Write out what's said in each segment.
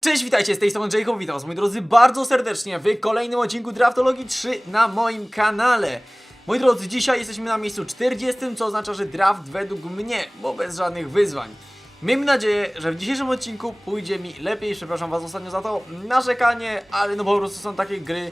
Cześć, witajcie, z tej strony Jacob, witam was moi drodzy bardzo serdecznie w kolejnym odcinku Draftologii 3 na moim kanale. Moi drodzy, dzisiaj jesteśmy na miejscu 40, co oznacza, że draft według mnie, bo bez żadnych wyzwań. Miejmy nadzieję, że w dzisiejszym odcinku pójdzie mi lepiej, przepraszam was ostatnio za to narzekanie, ale no po prostu są takie gry,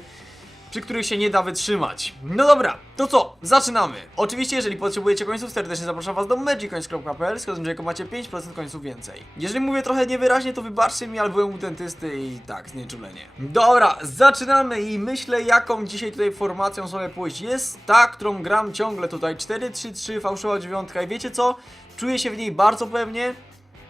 przy których się nie da wytrzymać. No dobra, to co? Zaczynamy! Oczywiście, jeżeli potrzebujecie końców, serdecznie zapraszam was do magiccoins.pl, z kodem macie 5% końców więcej. Jeżeli mówię trochę niewyraźnie, to wybaczcie mi, ale byłem u dentysty i tak, znieczulenie. Dobra, zaczynamy i myślę, jaką dzisiaj tutaj formacją sobie pójść. Jest ta, którą gram ciągle tutaj, 4-3-3, fałszywa dziewiątka i wiecie co? Czuję się w niej bardzo pewnie,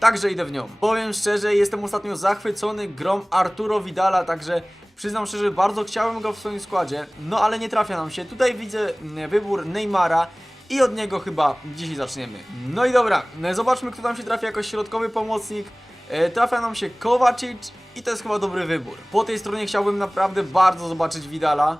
Także idę w nią. Powiem szczerze, jestem ostatnio zachwycony grą Arturo Vidala, także przyznam szczerze, bardzo chciałem go w swoim składzie, no ale nie trafia nam się. Tutaj widzę mm, wybór Neymara i od niego chyba dzisiaj zaczniemy. No i dobra, e, zobaczmy kto tam się trafi jako środkowy pomocnik. E, Trafia nam się Kovacic i to jest chyba dobry wybór. Po tej stronie chciałbym naprawdę bardzo zobaczyć Vidala,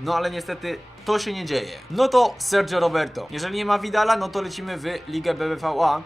no ale niestety to się nie dzieje. No to Sergio Roberto. Jeżeli nie ma Vidala, no to lecimy w Ligę BBVA.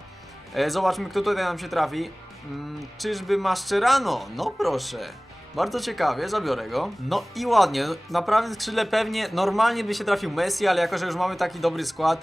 E, zobaczmy, kto tutaj nam się trafi. Mm, czyżby Mascherano? No proszę. Bardzo ciekawie, zabiorę go. No i ładnie, na prawym skrzydle pewnie normalnie by się trafił Messi, ale jako, że już mamy taki dobry skład,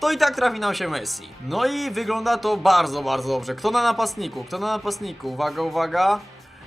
to i tak trafi nam się Messi. No i wygląda to bardzo, bardzo dobrze. Kto na napastniku? Kto na napastniku? Uwaga, uwaga.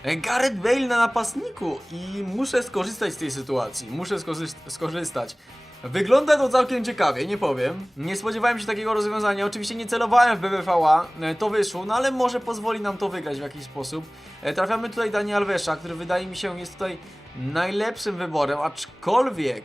Gareth Bale na napastniku i muszę skorzystać z tej sytuacji. Muszę skorzy- skorzystać. Wygląda to całkiem ciekawie, nie powiem. Nie spodziewałem się takiego rozwiązania. Oczywiście nie celowałem w BBVA, e, to wyszło, no ale może pozwoli nam to wygrać w jakiś sposób. E, Trafiamy tutaj Dani Alvesa, który wydaje mi się jest tutaj najlepszym wyborem, aczkolwiek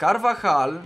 Carvajal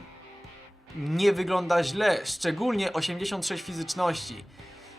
nie wygląda źle, szczególnie 86 fizyczności.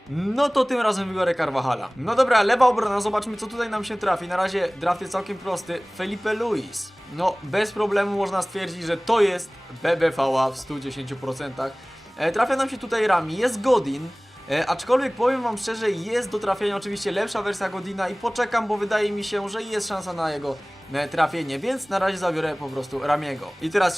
No to tym razem wybiorę Carvajala. No dobra, lewa obrona, zobaczmy co tutaj nam się trafi. Na razie draft jest całkiem prosty. Felipe Luis. No, bez problemu można stwierdzić, że to jest BBVA w 110%. E, trafia nam się tutaj Rami, jest Godin. E, aczkolwiek powiem wam szczerze, jest do trafienia oczywiście lepsza wersja Godina i poczekam, bo wydaje mi się, że jest szansa na jego e, trafienie, więc na razie zabiorę po prostu Ramiego. I teraz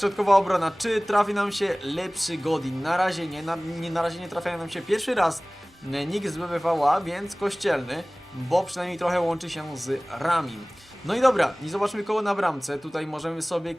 środkowa obrona, czy trafi nam się lepszy Godin? Na razie nie, na, nie, na razie nie trafiają nam się pierwszy raz nick z BBVA, więc kościelny, bo przynajmniej trochę łączy się z Ramim. No i dobra, i zobaczmy koło na bramce. Tutaj możemy sobie.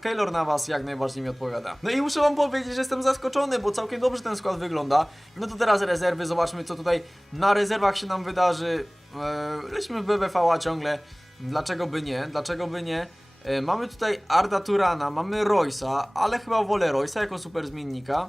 Keylor, na was jak najbardziej mi odpowiada. No i muszę wam powiedzieć, że jestem zaskoczony, bo całkiem dobrze ten skład wygląda. No to teraz rezerwy, zobaczmy co tutaj na rezerwach się nam wydarzy. Eee, lecimy w BBVA ciągle. Dlaczego by nie? Dlaczego by nie? E, mamy tutaj Arda Turana, mamy Roysa, ale chyba wolę Roysa jako super zmiennika.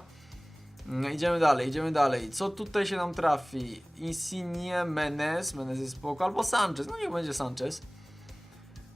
No, idziemy dalej, idziemy dalej. Co tutaj się nam trafi? Insigne, Menes, Menes jest spoko, albo Sanchez, no niech będzie Sanchez.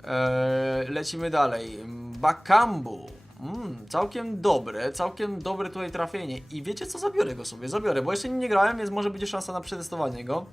Eee, lecimy dalej. Bakambu. Mm, całkiem dobre, całkiem dobre tutaj trafienie. I wiecie co? Zabiorę go sobie, zabiorę, bo jeszcze nie grałem, więc może będzie szansa na przetestowanie go.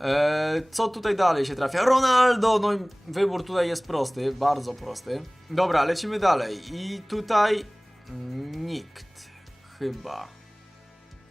Eee, co tutaj dalej się trafia? Ronaldo! No wybór tutaj jest prosty, bardzo prosty. Dobra, lecimy dalej. I tutaj nikt chyba.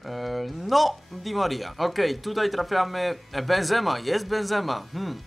Eee, no, Di Maria. Okej, tutaj trafiamy. e, Benzema, jest Benzema. Hmm.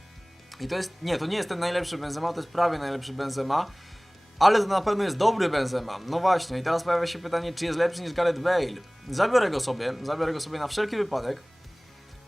I to jest. Nie, to nie jest ten najlepszy Benzema, to jest prawie najlepszy Benzema. Ale to na pewno jest dobry Benzema. No właśnie, i teraz pojawia się pytanie, czy jest lepszy niż Gareth Bale. Zabiorę go sobie, zabiorę go sobie na wszelki wypadek.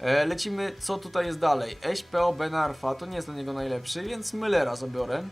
E, lecimy, co tutaj jest dalej. SPO Benarfa, to nie jest dla niego najlepszy, więc Müllera zabiorę.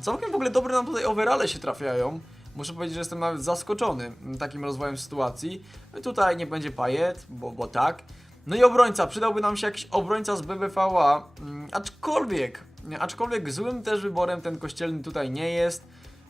Całkiem w ogóle dobre nam tutaj overale się trafiają. Muszę powiedzieć, że jestem nawet zaskoczony takim rozwojem sytuacji. No tutaj nie będzie Payet, bo, bo tak. No i obrońca, przydałby nam się jakiś obrońca z BBVA, mm, aczkolwiek, aczkolwiek złym też wyborem ten kościelny tutaj nie jest,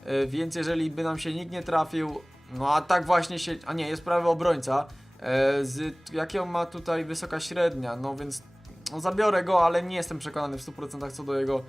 e, więc jeżeli by nam się nikt nie trafił, no a tak właśnie się, a nie, jest prawy obrońca, e, z, jakie on ma tutaj wysoka średnia, no więc no, zabiorę go, ale nie jestem przekonany w 100% co do jego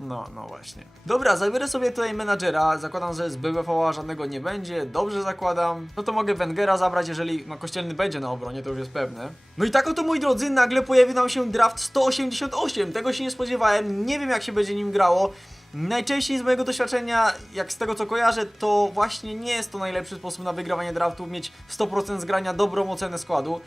no, no właśnie. Dobra, zabiorę sobie tutaj menadżera. Zakładam, że z BBVA żadnego nie będzie. Dobrze zakładam. No to mogę Wengera zabrać, jeżeli no, kościelny będzie na obronie, to już jest pewne. No i tak oto, moi drodzy, nagle pojawi nam się draft 188. Tego się nie spodziewałem. Nie wiem, jak się będzie nim grało. Najczęściej z mojego doświadczenia, jak z tego co kojarzę, to właśnie nie jest to najlepszy sposób na wygrawanie draftu, mieć 100% zgrania, dobrą ocenę składu.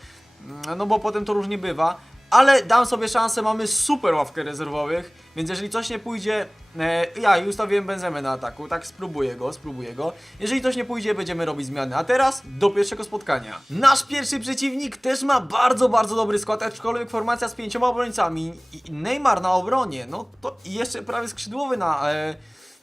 No bo potem to różnie bywa. Ale dam sobie szansę, mamy super ławkę rezerwowych, więc jeżeli coś nie pójdzie, e, ja i ustawiłem Benzemę na ataku, tak spróbuję go, spróbuję go. Jeżeli coś nie pójdzie, będziemy robić zmiany. A teraz do pierwszego spotkania. Nasz pierwszy przeciwnik też ma bardzo, bardzo dobry skład, aczkolwiek formacja z pięcioma obrońcami i Neymar na obronie, no to i jeszcze prawie skrzydłowy na... E,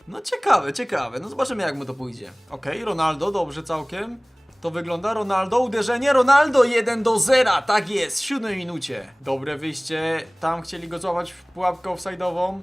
no ciekawe, ciekawe, no zobaczymy jak mu to pójdzie. Okej, Ronaldo, dobrze całkiem. To wygląda Ronaldo, uderzenie, Ronaldo 1 do 0, tak jest, w siódmej minucie. Dobre wyjście, tam chcieli go złapać w pułapkę offside'ową.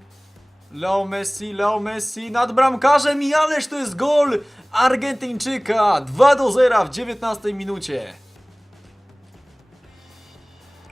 Leo Messi, Leo Messi nad bramkarzem i ależ to jest gol Argentyńczyka, 2 do 0 w 19 minucie.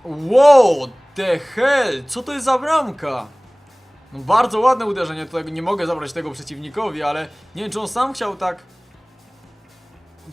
Wow, the hell, co to jest za bramka? No bardzo ładne uderzenie, tutaj nie mogę zabrać tego przeciwnikowi, ale nie wiem czy on sam chciał tak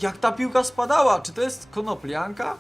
jak ta piłka spadała? Czy to jest konoplianka?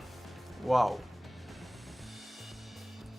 Wow.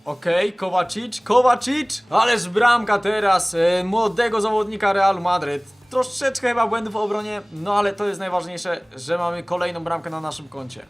Okej, Kowacic, Kowacic, ależ bramka teraz e, młodego zawodnika Real Madryt. Troszeczkę chyba błędów w obronie, no ale to jest najważniejsze, że mamy kolejną bramkę na naszym koncie.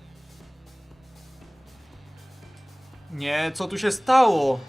Nie, co tu się stało?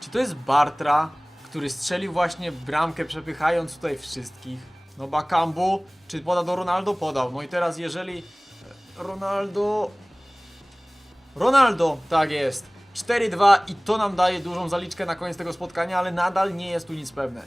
Czy to jest Bartra, który strzelił właśnie bramkę, przepychając tutaj wszystkich? No Bakambu, czy poda do Ronaldo? Podał. No i teraz jeżeli Ronaldo... Ronaldo, tak jest. 4-2 i to nam daje dużą zaliczkę na koniec tego spotkania, ale nadal nie jest tu nic pewne.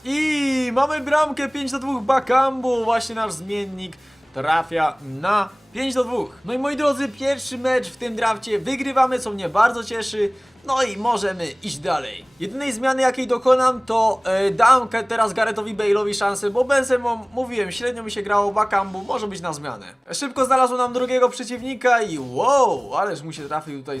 I mamy bramkę 5 do 2 Bakambu, właśnie nasz zmiennik trafia na 5 do 2. No i moi drodzy, pierwszy mecz w tym drafcie wygrywamy, co mnie bardzo cieszy. No i możemy iść dalej. Jedynej zmiany jakiej dokonam to e, dam teraz Garethowi Bale'owi szansę, bo Benzemą, mówiłem, średnio mi się grało Bakambu, może być na zmianę. Szybko znalazł nam drugiego przeciwnika i wow, ależ mu się trafił tutaj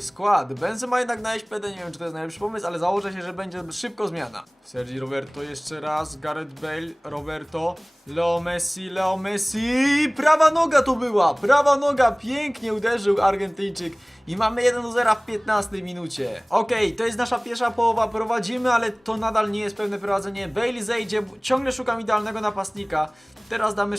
skład. Benzema jednak na SPD, nie wiem czy to jest najlepszy pomysł, ale założę się, że będzie szybko zmiana. Sergi Roberto jeszcze raz, Gareth Bale, Roberto, Leo Messi, Leo Messi, prawa noga to była, prawa noga, pięknie uderzył Argentyńczyk i mamy 1 do 0 w 15 minucie. Okej, to jest nasza pierwsza połowa, prowadzimy, ale to nadal nie jest pewne prowadzenie. Bale zejdzie, ciągle szukam idealnego napastnika. Teraz damy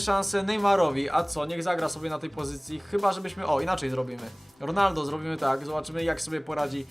szansę Neymarowi, a co, niech zagra sobie na tej pozycji, chyba żebyśmy, o inaczej zrobimy. Ronaldo zrobimy tak, zobaczymy jak sobie poradzi.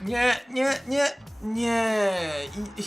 Nie, nie, nie, nie. I, i,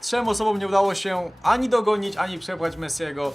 trzem osobom nie udało się ani dogonić, ani przepchać Messiego.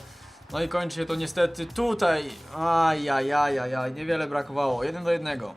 No i kończy się to niestety tutaj. Ajajajajaj, niewiele brakowało. Jeden do jednego.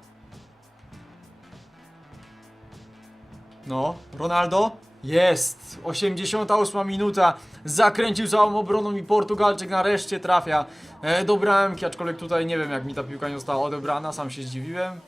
No, Ronaldo? Jest! 88 minuta. Zakręcił całą obroną i Portugalczyk nareszcie trafia e, do bramki, aczkolwiek tutaj nie wiem jak mi ta piłka nie została odebrana, sam się zdziwiłem.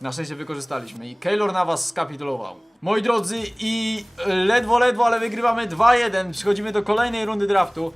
Na szczęście wykorzystaliśmy i Keylor na was skapitulował. Moi drodzy, i ledwo, ledwo, ale wygrywamy 2-1. Przechodzimy do kolejnej rundy draftu.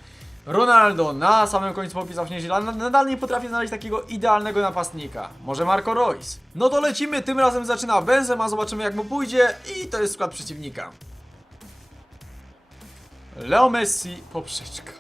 Ronaldo na samym końcu popisał się ale nadal nie potrafi znaleźć takiego idealnego napastnika. Może Marco Reus. No to lecimy, tym razem zaczyna Benzema, zobaczymy jak mu pójdzie i to jest skład przeciwnika. Leo Messi, poprzeczka.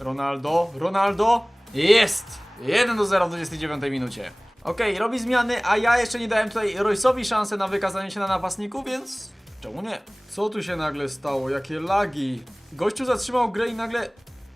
Ronaldo, Ronaldo, jest! 1 do 0 w 29 minucie. Okej, robi zmiany, a ja jeszcze nie dałem tutaj Royce'owi szansę na wykazanie się na napastniku, więc czemu nie? Co tu się nagle stało? Jakie lagi? Gościu zatrzymał grę i nagle...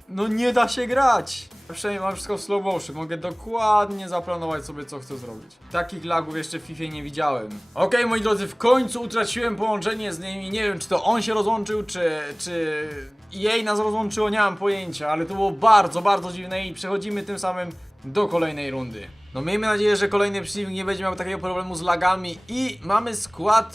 No nie da się grać! Przynajmniej mam wszystko w slow motion, mogę dokładnie zaplanować sobie co chcę zrobić. Takich lagów jeszcze w FIFA nie widziałem. Okej moi drodzy, w końcu utraciłem połączenie z nimi, nie wiem czy to on się rozłączył, czy, czy jej nas rozłączyło, nie mam pojęcia, ale to było bardzo, bardzo dziwne i przechodzimy tym samym do kolejnej rundy. No miejmy nadzieję, że kolejny przeciwnik nie będzie miał takiego problemu z lagami i mamy skład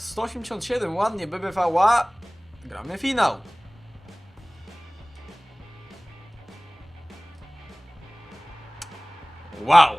187, ładnie, BBVA, gramy finał. Wow!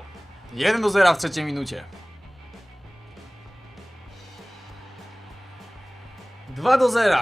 1 do 0 w trzeciej minucie. 2 do 0.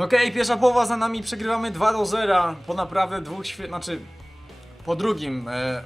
Okej, pierwsza połowa za nami, przegrywamy 2 do 0 po naprawdę dwóch świe... znaczy po drugim. E...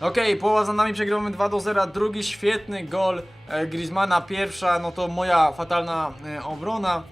Okej, połowa za nami, przegrywamy 2 do 0, drugi świetny gol e, Griezmana, pierwsza, no to moja fatalna e, obrona.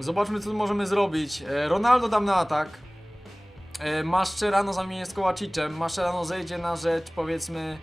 Zobaczmy co możemy zrobić. E, Ronaldo dam na atak. Mascherano zamienię z Kołaciczem. Mascherano zejdzie na rzecz, powiedzmy,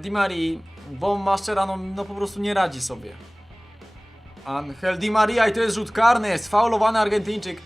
Di Marii, bo Mascherano no po prostu nie radzi sobie. Angel Di Maria i to jest rzut karny, jest faulowany Argentyńczyk.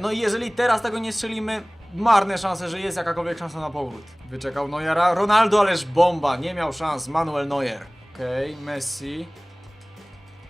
No i jeżeli teraz tego nie strzelimy, marne szanse, że jest jakakolwiek szansa na powrót. Wyczekał Neuera. Ronaldo, ależ bomba, nie miał szans. Manuel Neuer. Okej, Messi.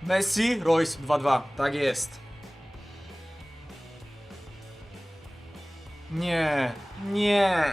Messi, Royce 2-2. Tak jest. Nie, nie.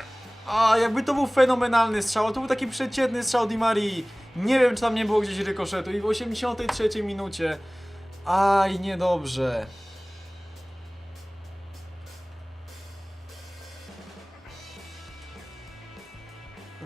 A, jakby to był fenomenalny strzał, to był taki przeciętny strzał Di Marii. Nie wiem, czy tam nie było gdzieś rykoszetu i w 83 minucie. Aj, niedobrze.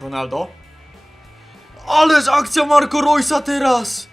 Ronaldo. Ależ akcja Marco Roysa teraz!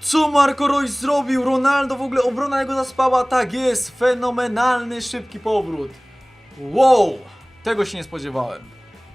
Co Marco Royce zrobił? Ronaldo w ogóle obrona jego zaspała. Tak jest, fenomenalny, szybki powrót. Wow! Tego się nie spodziewałem.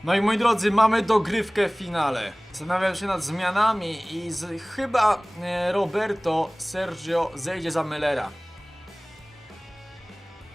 No i moi drodzy, mamy dogrywkę w finale. Zastanawiam się nad zmianami i chyba e, Roberto Sergio zejdzie za Mellera.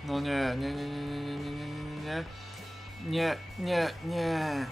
No nie, nie, nie, nie, nie, nie, nie, nie, nie, nie,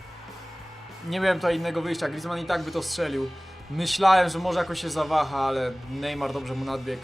nie. Miałem tutaj innego wyjścia. Griezmann i tak by to strzelił. Myślałem, że może jakoś się zawaha, ale Neymar dobrze mu nadbiegł.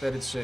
4-3.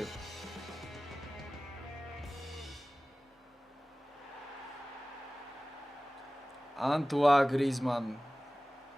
Antoine Griezmann.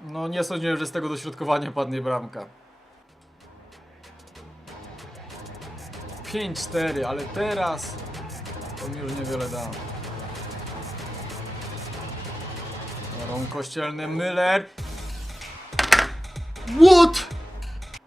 No nie sądziłem, że z tego dośrodkowania padnie bramka. 5-4, ale teraz mi już niewiele da. Rąk kościelny Müller. What?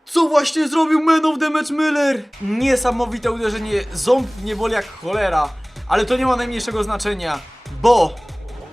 Co właśnie zrobił Man of the Match Müller? Niesamowite uderzenie, ząb nie boli jak cholera, ale to nie ma najmniejszego znaczenia, bo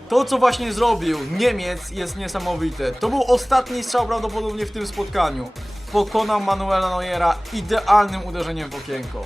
to co właśnie zrobił Niemiec jest niesamowite. To był ostatni strzał prawdopodobnie w tym spotkaniu. Pokonał Manuela Neuera idealnym uderzeniem w okienko.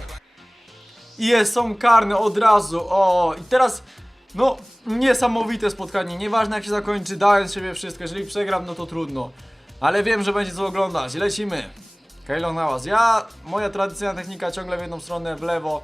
I jest, są karne od razu, o i teraz no, niesamowite spotkanie, nieważne jak się zakończy, dałem z siebie wszystko, jeżeli przegram, no to trudno. Ale wiem, że będzie co oglądać, lecimy. Keylon Navas, ja, moja tradycyjna technika ciągle w jedną stronę, w lewo,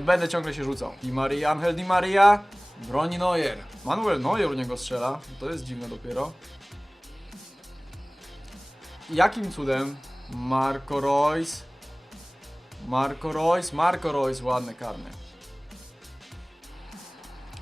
będę ciągle się rzucał. Di Maria, Angel Di Maria, broni Neuer. Manuel Neuer u niego strzela, to jest dziwne dopiero. Jakim cudem Marco Royce, Marco Royce, Marco Royce, ładne karne.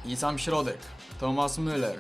I sam środek. Thomas Müller.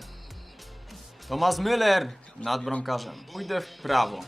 Thomas Müller nad bramkarzem. Pójdę w prawo.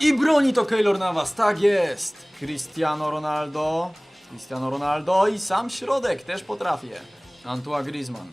I broni to Keylor Navas, tak jest. Cristiano Ronaldo. Cristiano Ronaldo i sam środek też potrafię. Antoine Griezmann.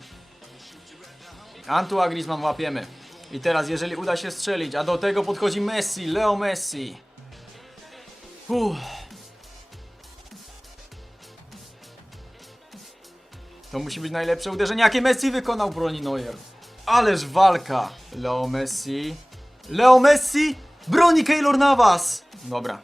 Antoine Griezmann łapiemy. I teraz jeżeli uda się strzelić, a do tego podchodzi Messi, Leo Messi. Uff. To musi być najlepsze uderzenie, jakie Messi wykonał broni Neuer. Ależ walka. Leo Messi. Leo Messi broni Keylor Navas. Dobra.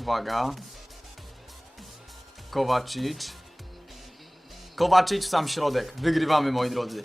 Uwaga. Kowacic. Kowacic w sam środek. Wygrywamy, moi drodzy.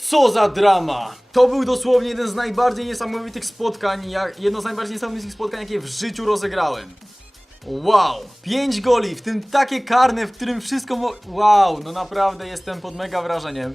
Co za drama! To był dosłownie jeden z najbardziej niesamowitych spotkań, jedno z najbardziej niesamowitych spotkań, jakie w życiu rozegrałem. Wow! 5 goli, w tym takie karne, w którym wszystko. Wow, no naprawdę jestem pod mega wrażeniem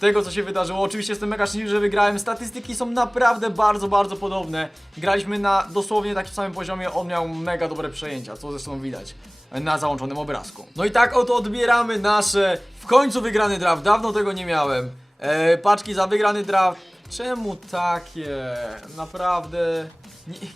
tego, co się wydarzyło. Oczywiście jestem mega szczęśliwy, że wygrałem. Statystyki są naprawdę bardzo, bardzo podobne. Graliśmy na dosłownie takim samym poziomie. On miał mega dobre przejęcia, co zresztą widać na załączonym obrazku. No i tak oto odbieramy nasze w końcu wygrany draft. Dawno tego nie miałem. E, paczki za wygrany draft. Czemu takie? Naprawdę.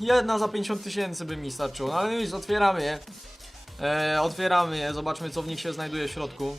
Jedna za 50 tysięcy by mi starczyło. No ale już otwieramy je. E, otwieramy je, zobaczmy co w nich się znajduje w środku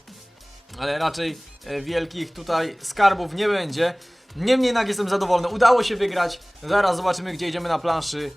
ale raczej e, wielkich tutaj skarbów nie będzie. Niemniej jednak jestem zadowolony, udało się wygrać, zaraz zobaczymy gdzie idziemy na planszy.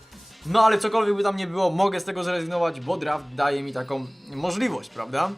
No ale cokolwiek by tam nie było, mogę z tego zrezygnować, bo draft daje mi taką możliwość, prawda?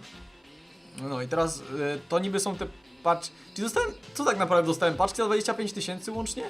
No i teraz e, to niby są te paczki, czy dostałem, co tak naprawdę dostałem, paczki za 25 tysięcy łącznie?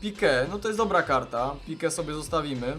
Pique, no to jest dobra karta, Pique sobie zostawimy.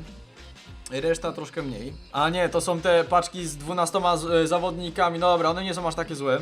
Reszta troszkę mniej. A nie, to są te paczki z 12 z, e, zawodnikami. No dobra, one nie są aż takie złe.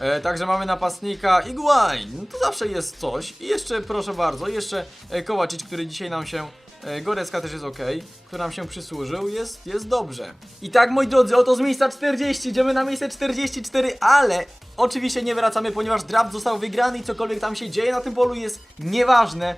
E, także mamy napastnika Iguain. No to zawsze jest coś. I jeszcze, proszę bardzo, jeszcze e, Kowacic, który dzisiaj nam się. E, Gorecka też jest ok, który nam się przysłużył, jest, jest dobrze. I tak, moi drodzy, oto z miejsca 40 idziemy na miejsce 44, ale oczywiście nie wracamy, ponieważ draft został wygrany i cokolwiek tam się dzieje na tym polu jest nieważne.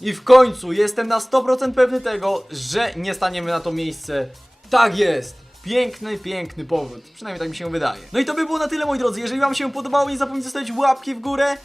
I w końcu jestem na 100% pewny tego, że nie staniemy na to miejsce. Tak jest! piękny, piękny powód. Przynajmniej tak mi się wydaje. No i to by było na tyle, moi drodzy. Jeżeli wam się podobało, nie zapomnijcie zostawić łapki w górę.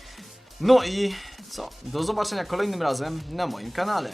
No i co? Do zobaczenia kolejnym razem na moim kanale.